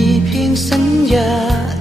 ี งสัญญา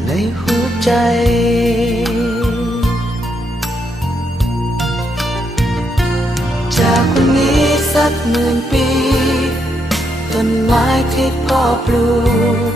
ในหัวใจ จากวันนี้สักหมื่นปี ต้นไม้ที่พ่อปลูก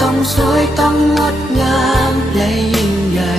ต้องสวยต้องงดงามและยิ่งใหญ่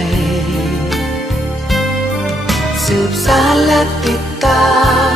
สืบสารและติดตา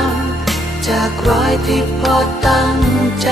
ม จากรอยที่พ่อตั้งใจ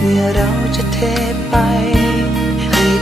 เมื่อเราจะเทไป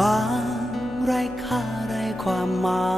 บางไร้ค่าไร้ความหมา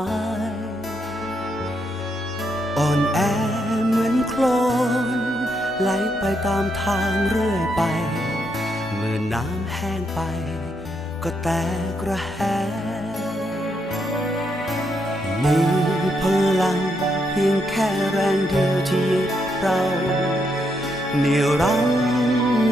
ย อ่อนแอเหมือนโคลนไหลไปตามทางเรื่อยไป เมื่อน้ำแห้งไป ก็แตกระแหมีพลังเพียงแค่แรงเดียวที่ยึดเราเหนี่ยวรั้ง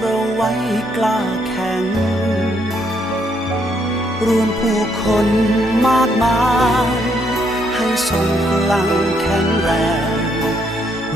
เราไว้กล้าแข็ง รวมผู้คนมากมาย ให้ส่งพลังแข็งแรง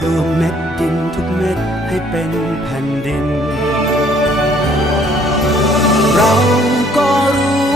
รวมเม็ดดินทุกเม็ดให้เป็นแผ่นดิน เราก็รู้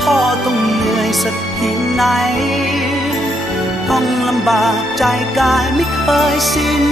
พ่อต้องเหนื่อยสักทีไหน ต้องลำบากใจกายไม่เคยสิ้น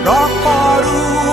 เพราะพ่อรู้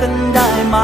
กันได้ไหม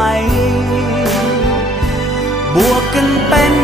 บวกกันเป็น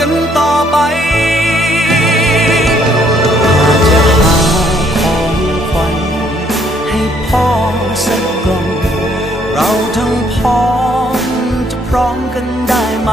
กันต่อไปาจะหาของขวัญให้พ่อสักกล่อง เราทั้งพร้อมจะพร้อมกันได้ไหม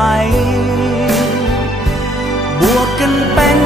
บวกกันเป็น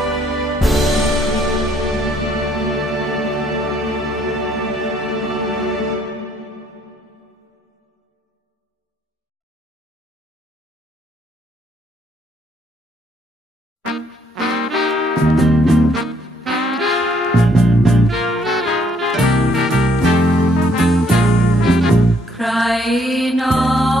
Marina.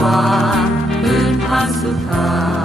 กว่าคืนพันสุดท้าย